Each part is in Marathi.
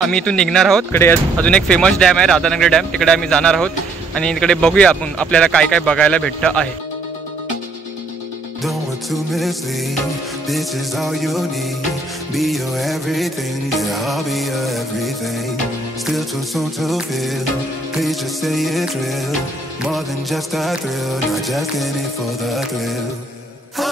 आम्ही इथून निघणार आहोत. इकडे अजून एक फेमस डॅम आहे राधानगरी डॅम तिकडे आम्ही जाणार आहोत. आणि तिकडे बघूया आपण आपल्याला काय काय बघायला भेटतं आहे.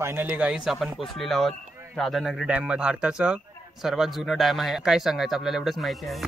फायनली गाईज आपण पोचलेलो आहोत राधानगरी डॅममध्ये. भारताचं सर्वात जुनं डॅम आहे. काय सांगायचं? आपल्याला एवढंच माहिती आहे.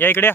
या इकडे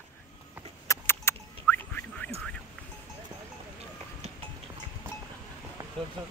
सर सर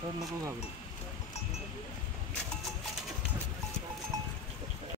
सर नको घाबरू.